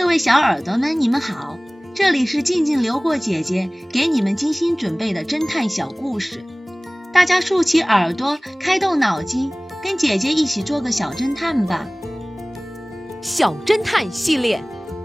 各位小耳朵们，你们好，这里是静静流过姐姐给你们精心准备的侦探小故事，大家竖起耳朵，开动脑筋，跟姐姐一起做个小侦探吧。小侦探系列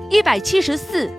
一百七十四，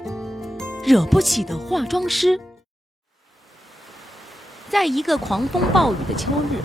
惹不起的化妆师。在一个狂风暴雨的秋日，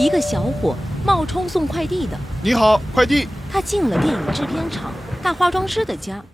一个小伙冒充送快递的。你好，快递。他进了电影制片厂大化妆师的家。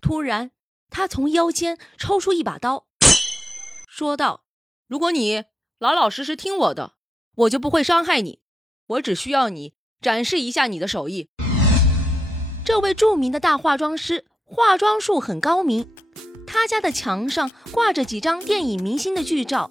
突然，他从腰间抽出一把刀，说道：“如果你老老实实听我的，我就不会伤害你。我只需要你展示一下你的手艺。”这位著名的大化妆师化妆术很高明，他家的墙上挂着几张电影明星的剧照，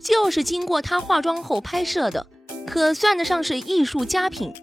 就是经过他化妆后拍摄的，可算得上是艺术佳品。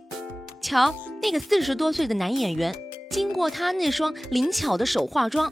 瞧，那个四十多岁的男演员，经过他那双灵巧的手化妆，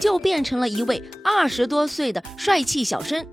就变成了一位二十多岁的帅气小生。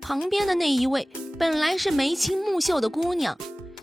旁边的那一位本来是眉清目秀的姑娘，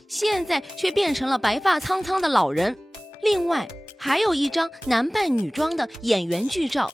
现在却变成了白发苍苍的老人。另外还有一张男扮女装的演员剧照，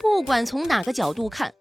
不管从哪个角度看，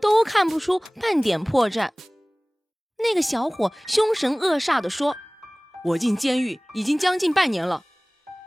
都看不出半点破绽。那个小伙凶神恶煞地说。我进监狱已经将近半年了，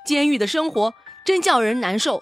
监狱的生活真叫人难受。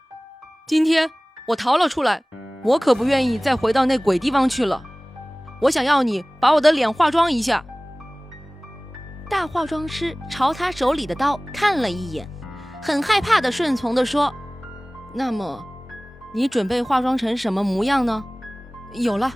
今天我逃了出来，我可不愿意再回到那鬼地方去了。我想要你把我的脸化妆一下。大化妆师朝他手里的刀看了一眼，很害怕的顺从的说：“那么，你准备化妆成什么模样呢？”有了，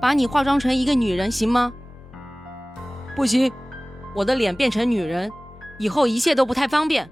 把你化妆成一个女人行吗？不行。我的脸变成女人，以后一切都不太方便，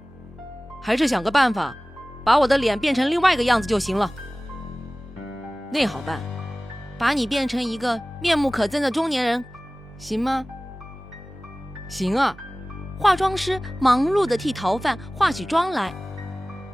还是想个办法，把我的脸变成另外一个样子就行了。那好办，把你变成一个面目可憎的中年人，行吗？行啊。化妆师忙碌地替逃犯化起妆来，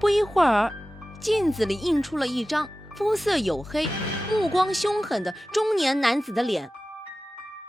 不一会儿，镜子里映出了一张肤色黝黑、目光凶狠的中年男子的脸。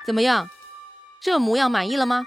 怎么样，这模样满意了吗？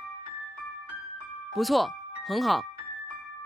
不错，很好，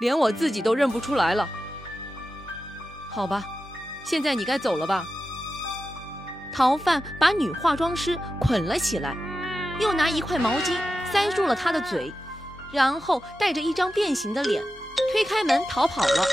连我自己都认不出来了。好吧，现在你该走了吧。逃犯把女化妆师捆了起来，又拿一块毛巾塞住了她的嘴，然后带着一张变形的脸，推开门逃跑了。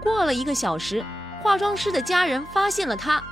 过了一个小时，化妆师的家人发现了他，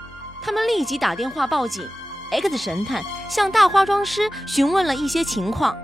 他们立即打电话报警。X 神探向大化妆师询问了一些情况，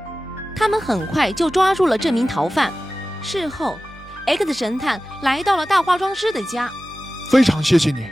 他们很快就抓住了这名逃犯。事后，X 神探来到了大化妆师的家。非常谢谢你，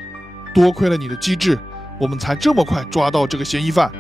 多亏了你的机智，我们才这么快抓到这个嫌疑犯。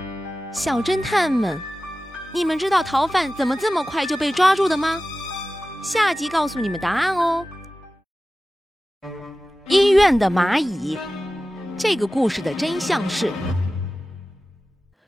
小侦探们，你们知道逃犯怎么这么快就被抓住的吗？下集告诉你们答案哦。医院的蚂蚁，这个故事的真相是。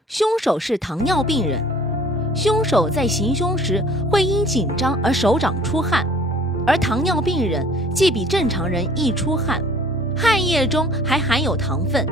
凶手是糖尿病人，凶手在行凶时会因紧张而手掌出汗，而糖尿病人既比正常人易出汗，汗液中还含有糖分。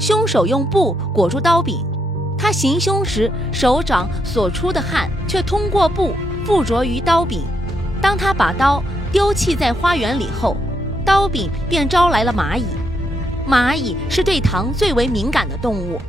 凶手用布裹住刀柄，他行凶时手掌所出的汗却通过布附着于刀柄。当他把刀丢弃在花园里后，刀柄便招来了蚂蚁。蚂蚁是对糖最为敏感的动物。